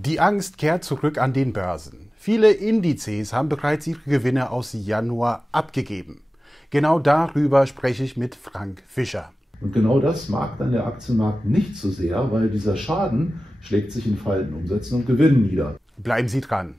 Die Angst kehrt zurück an den Börsen. Viele Indizes haben bereits ihre Gewinne aus Januar abgegeben. Genau darüber spreche ich mit Frank Fischer. Und genau das mag dann der Aktienmarkt nicht so sehr, weil dieser Schaden schlägt sich in fallenden Umsätzen und Gewinnen nieder. Bleiben Sie dran.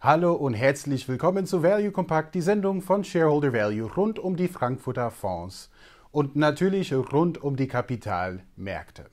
Hallo und herzlich willkommen zu Value Compact, die Sendung von Shareholder Value rund um die Frankfurter Fonds und natürlich rund um die Kapitalmärkte.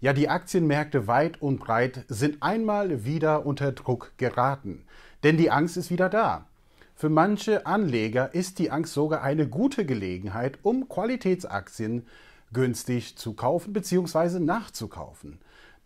Ja, die Aktienmärkte weit und breit sind einmal wieder unter Druck geraten, denn die Angst ist wieder da. Für manche Anleger ist die Angst sogar eine gute Gelegenheit, um Qualitätsaktien günstig zu kaufen bzw. nachzukaufen.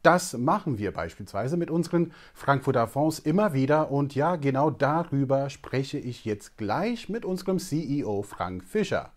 Das machen wir beispielsweise mit unseren Frankfurter Fonds immer wieder und ja, genau darüber spreche ich jetzt gleich mit unserem CEO Frank Fischer.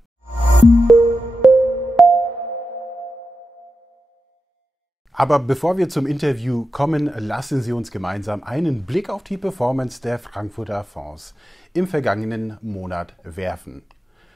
Aber bevor wir zum Interview kommen, lassen Sie uns gemeinsam einen Blick auf die Performance der Frankfurter Fonds im vergangenen Monat werfen.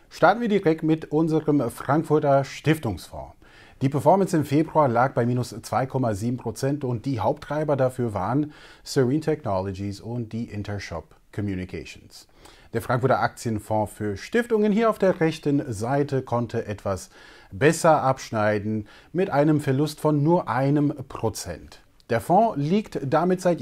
Starten wir direkt mit unserem Frankfurter Stiftungsfonds. Die Performance im Februar lag bei minus 2,7 Prozent und die Haupttreiber dafür waren Serene Technologies und die Intershop Communications. Der Frankfurter Aktienfonds für Stiftungen hier auf der rechten Seite konnte etwas besser abschneiden mit einem Verlust von nur einem Prozent. Der Fonds liegt damit seit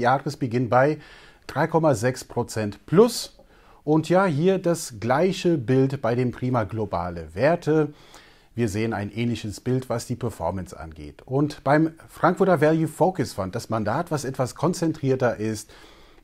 Jahresbeginn bei 3,6 Prozent plus. Und ja, hier das gleiche Bild bei den Prima Globale Werte. Wir sehen ein ähnliches Bild, was die Performance angeht. Und beim Frankfurter Value Focus Fund, das Mandat, was etwas konzentrierter ist,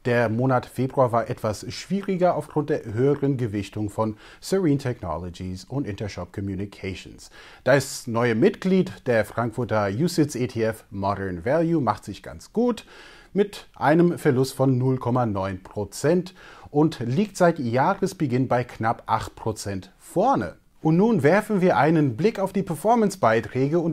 der Monat Februar war etwas schwieriger aufgrund der höheren Gewichtung von Serene Technologies und Intershop Communications. Das neue Mitglied der Frankfurter USITS ETF Modern Value macht sich ganz gut mit einem Verlust von 0,9 Prozent und liegt seit Jahresbeginn bei knapp 8 Prozent vorne. Und nun werfen wir einen Blick auf die Performance-Beiträge und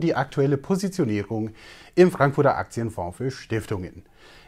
die aktuelle Positionierung im Frankfurter Aktienfonds für Stiftungen.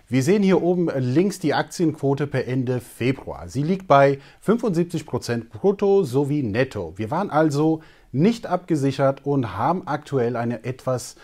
Wir sehen hier oben links die Aktienquote per Ende Februar. Sie liegt bei 75% brutto sowie netto. Wir waren also nicht abgesichert und haben aktuell eine etwas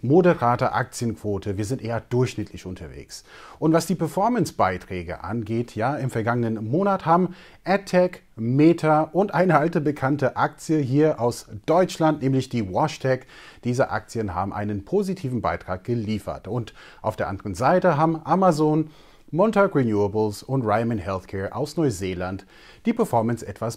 moderate Aktienquote. Wir sind eher durchschnittlich unterwegs. Und was die Performance-Beiträge angeht, ja, im vergangenen Monat haben AdTech, Meta und eine alte bekannte Aktie hier aus Deutschland, nämlich die WashTech, diese Aktien haben einen positiven Beitrag geliefert. Und auf der anderen Seite haben Amazon, Montauk Renewables und Ryman Healthcare aus Neuseeland die Performance etwas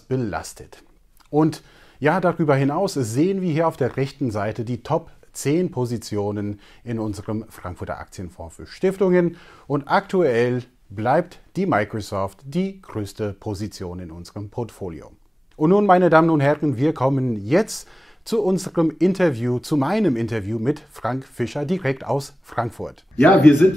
belastet. Und ja, darüber hinaus sehen wir hier auf der rechten Seite die Top zehn Positionen in unserem Frankfurter Aktienfonds für Stiftungen und aktuell bleibt die Microsoft die größte Position in unserem Portfolio. Und nun, meine Damen und Herren, wir kommen jetzt zu unserem Interview, zu meinem Interview mit Frank Fischer direkt aus Frankfurt. Ja, wir sind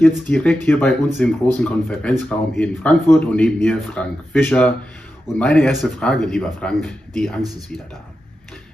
jetzt direkt hier bei uns im großen Konferenzraum hier in Frankfurt und neben mir Frank Fischer. Und meine erste Frage, lieber Frank, die Angst ist wieder da.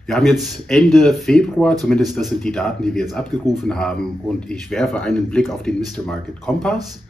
Wir haben jetzt Ende Februar, zumindest das sind die Daten, die wir jetzt abgerufen haben, und ich werfe einen Blick auf den Mr. Market Kompass.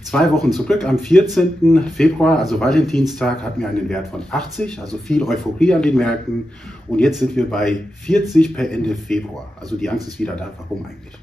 Zwei Wochen zurück, am 14. Februar, also Valentinstag, hatten wir einen Wert von 80, also viel Euphorie an den Märkten. Und jetzt sind wir bei 40 per Ende Februar. Also die Angst ist wieder da. Warum eigentlich?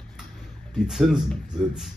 Die Zinsen sitzt.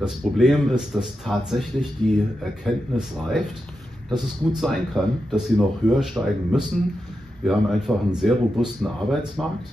Das Problem ist, dass tatsächlich die Erkenntnis reift, dass es gut sein kann, dass sie noch höher steigen müssen wir haben einfach einen sehr robusten Arbeitsmarkt.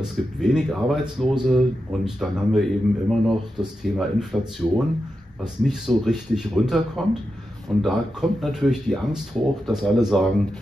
Es gibt wenig Arbeitslose und dann haben wir eben immer noch das Thema Inflation, was nicht so richtig runterkommt. Und da kommt natürlich die Angst hoch, dass alle sagen,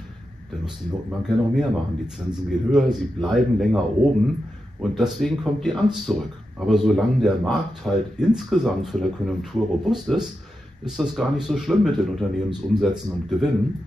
da muss die Notenbank ja noch mehr machen. Die Zinsen gehen höher, sie bleiben länger oben und deswegen kommt die Angst zurück. Aber solange der Markt halt insgesamt für der Konjunktur robust ist, ist das gar nicht so schlimm mit den Unternehmensumsätzen und Gewinnen.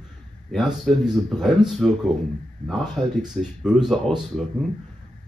Erst wenn diese Bremswirkungen nachhaltig sich böse auswirken,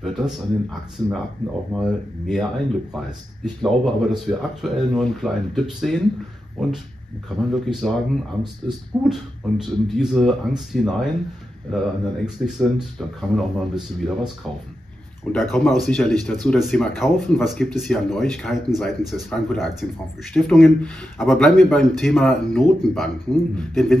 wird das an den Aktienmärkten auch mal mehr eingepreist. Ich glaube aber, dass wir aktuell nur einen kleinen Dip sehen und kann man wirklich sagen, Angst ist gut. Und in diese Angst hinein, wenn dann ängstlich sind, dann kann man auch mal ein bisschen wieder was kaufen. Und da kommen wir auch sicherlich dazu, das Thema Kaufen. Was gibt es hier an Neuigkeiten seitens des Frankfurter Aktienfonds für Stiftungen? Aber bleiben wir beim Thema Notenbanken, mhm. denn wenn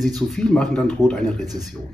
sie zu viel machen, dann droht eine Rezession.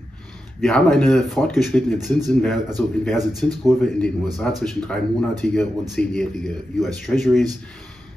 Wir haben eine fortgeschrittene Zinsen, also inverse Zinskurve in den USA zwischen dreimonatige und zehnjährige US Treasuries.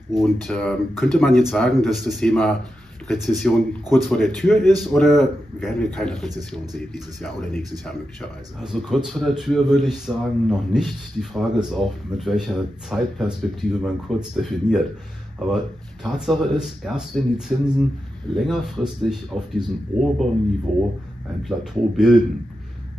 Und ähm, könnte man jetzt sagen, dass das Thema Rezession kurz vor der Tür ist oder werden wir keine Rezession sehen dieses Jahr oder nächstes Jahr möglicherweise? Also kurz vor der Tür würde ich sagen, noch nicht. Die Frage ist auch, mit welcher Zeitperspektive man kurz definiert. Aber Tatsache ist, erst wenn die Zinsen längerfristig auf diesem oberen Niveau ein Plateau bilden,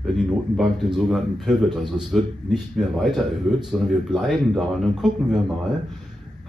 wenn die Notenbank den sogenannten Pivot, also es wird nicht mehr weiter erhöht, sondern wir bleiben da und dann gucken wir mal,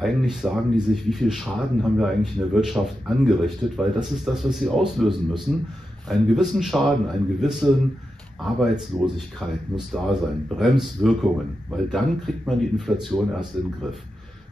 eigentlich sagen die sich, wie viel Schaden haben wir eigentlich in der Wirtschaft angerichtet, weil das ist das, was sie auslösen müssen. Einen gewissen Schaden, einen gewissen Arbeitslosigkeit muss da sein, Bremswirkungen, weil dann kriegt man die Inflation erst in den Griff.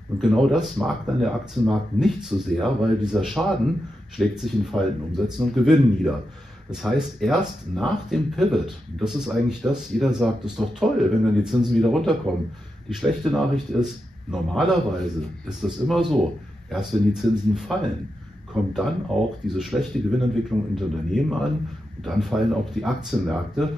Und genau das mag dann der Aktienmarkt nicht so sehr, weil dieser Schaden schlägt sich in fallenden Umsätzen und Gewinnen nieder. Das heißt, erst nach dem Pivot, und das ist eigentlich das, jeder sagt, ist doch toll, wenn dann die Zinsen wieder runterkommen. Die schlechte Nachricht ist, Normalerweise ist das immer so, erst wenn die Zinsen fallen, kommt dann auch diese schlechte Gewinnentwicklung in Unternehmen an und dann fallen auch die Aktienmärkte,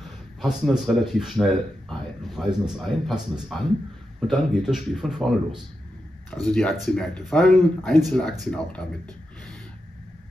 passen das relativ schnell ein, weisen das ein, passen es an und dann geht das Spiel von vorne los. Also die Aktienmärkte fallen, Einzelaktien auch damit.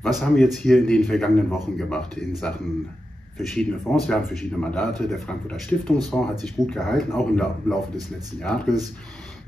Was haben wir jetzt hier in den vergangenen Wochen gemacht in Sachen verschiedene Fonds? Wir haben verschiedene Mandate. Der Frankfurter Stiftungsfonds hat sich gut gehalten, auch im Laufe des letzten Jahres.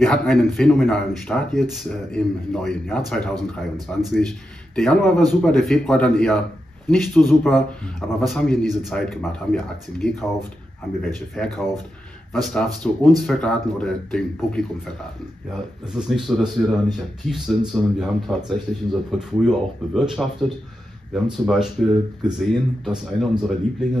Wir hatten einen phänomenalen Start jetzt äh, im neuen Jahr 2023. Der Januar war super, der Februar dann eher nicht so super. Mhm. Aber was haben wir in dieser Zeit gemacht? Haben wir Aktien gekauft? Haben wir welche verkauft? Was darfst du uns verraten oder dem Publikum verraten? Ja, es ist nicht so, dass wir da nicht aktiv sind, sondern wir haben tatsächlich unser Portfolio auch bewirtschaftet. Wir haben zum Beispiel gesehen, dass einer unserer Lieblinge,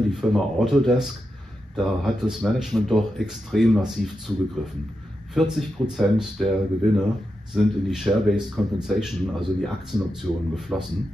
die Firma Autodesk, da hat das Management doch extrem massiv zugegriffen. 40 Prozent der Gewinne sind in die Share-Based Compensation, also in die Aktienoptionen geflossen.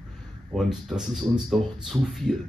Und das ist uns doch zu viel.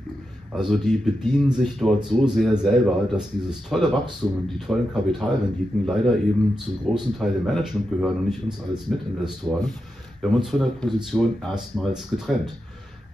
Also die bedienen sich dort so sehr selber, dass dieses tolle Wachstum und die tollen Kapitalrenditen leider eben zum großen Teil dem Management gehören und nicht uns als Mitinvestoren. Wir haben uns von der Position erstmals getrennt.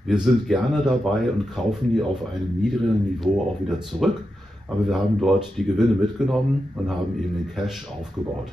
Wir sind gerne dabei und kaufen die auf einem niedrigen Niveau auch wieder zurück aber wir haben dort die Gewinne mitgenommen und haben eben den Cash aufgebaut.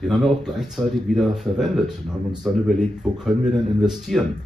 Den haben wir auch gleichzeitig wieder verwendet und haben uns dann überlegt, wo können wir denn investieren?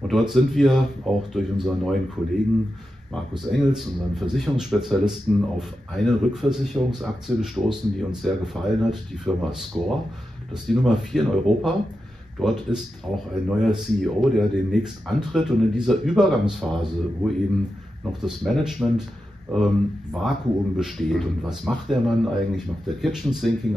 Und dort sind wir auch durch unseren neuen Kollegen Markus Engels, unseren Versicherungsspezialisten, auf eine Rückversicherungsaktie gestoßen, die uns sehr gefallen hat, die Firma Score. Das ist die Nummer 4 in Europa. Dort ist auch ein neuer CEO, der demnächst antritt und in dieser Übergangsphase, wo eben noch das Management ähm, Vakuum besteht. Und was macht der Mann eigentlich? Macht der Kitchen Sinking,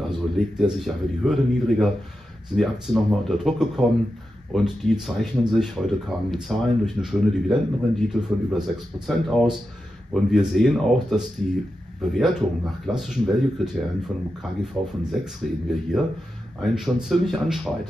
also legt er sich einfach die Hürde niedriger, sind die Aktien nochmal unter Druck gekommen und die zeichnen sich, heute kamen die Zahlen, durch eine schöne Dividendenrendite von über 6% aus. Und wir sehen auch, dass die Bewertung nach klassischen Value-Kriterien von KGV von 6 reden wir hier, einen schon ziemlich anschreit.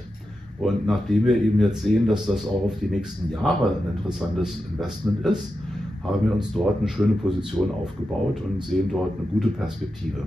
Und nachdem wir eben jetzt sehen, dass das auch auf die nächsten Jahre ein interessantes Investment ist, haben wir uns dort eine schöne Position aufgebaut und sehen dort eine gute Perspektive.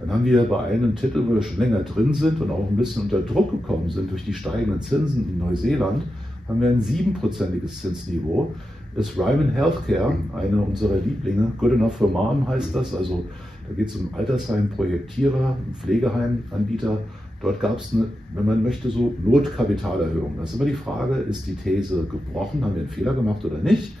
Dann haben wir bei einem Titel, wo wir schon länger drin sind und auch ein bisschen unter Druck gekommen sind durch die steigenden Zinsen in Neuseeland, haben wir ein siebenprozentiges Zinsniveau. Ist Ryman Healthcare, eine unserer Lieblinge, Good Enough for Mom heißt das, also da geht es um Altersheim-Projektierer, Pflegeheimanbieter. Dort gab es, wenn man möchte, so Notkapitalerhöhung. Das ist immer die Frage, ist die These gebrochen, haben wir einen Fehler gemacht oder nicht?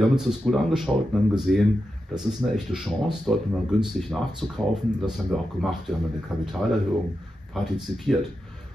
Wir haben uns das gut angeschaut und haben gesehen, das ist eine echte Chance, dort mal günstig nachzukaufen. Das haben wir auch gemacht. Wir haben an der Kapitalerhöhung partizipiert.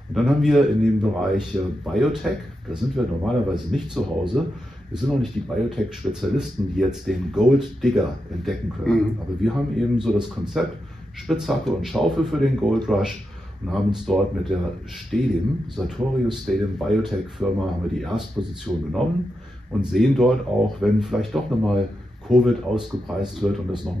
Und dann haben wir in dem Bereich äh, Biotech, da sind wir normalerweise nicht zu Hause. Wir sind auch nicht die Biotech-Spezialisten, die jetzt den Gold Digger entdecken können. Mhm. Aber wir haben eben so das Konzept Spitzhacke und Schaufel für den Gold Rush und haben uns dort mit der Stadium, Sartorius Stadium Biotech Firma, haben wir die Erstposition genommen und sehen dort auch, wenn vielleicht doch nochmal Covid ausgepreist wird und es noch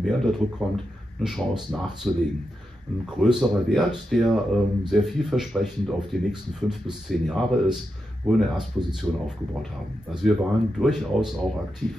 mehr unter Druck kommt, eine Chance nachzulegen. Ein größerer Wert, der ähm, sehr vielversprechend auf die nächsten fünf bis zehn Jahre ist, wo wir eine Erstposition aufgebaut haben. Also wir waren durchaus auch aktiv.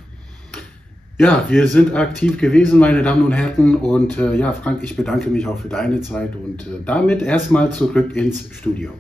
Ja, wir sind aktiv gewesen, meine Damen und Herren. Und äh, ja, Frank, ich bedanke mich auch für deine Zeit und äh, damit erstmal zurück ins Studio.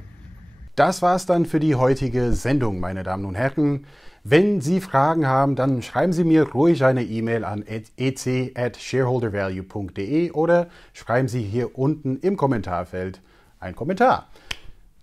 Das war's dann für die heutige Sendung, meine Damen und Herren. Wenn Sie Fragen haben, dann schreiben Sie mir ruhig eine E-Mail an ec@shareholdervalue.de oder schreiben Sie hier unten im Kommentarfeld einen Kommentar.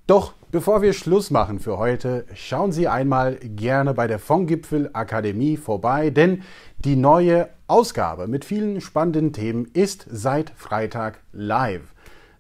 Doch bevor wir Schluss machen für heute, schauen Sie einmal gerne bei der Fondgipfel Akademie vorbei, denn die neue Ausgabe mit vielen spannenden Themen ist seit Freitag live.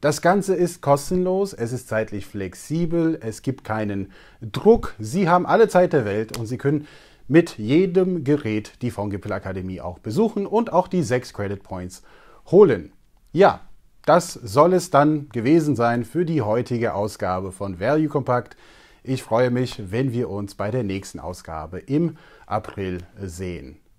Das Ganze ist kostenlos, es ist zeitlich flexibel, es gibt keinen Druck. Sie haben alle Zeit der Welt und Sie können mit jedem Gerät die Fondgipfel Akademie auch besuchen und auch die sechs Credit Points holen. Ja, das soll es dann gewesen sein für die heutige Ausgabe von Value Compact. Ich freue mich, wenn wir uns bei der nächsten Ausgabe im April sehen.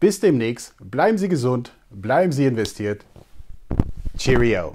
Bis demnächst, bleiben Sie gesund, bleiben Sie investiert. Cheerio.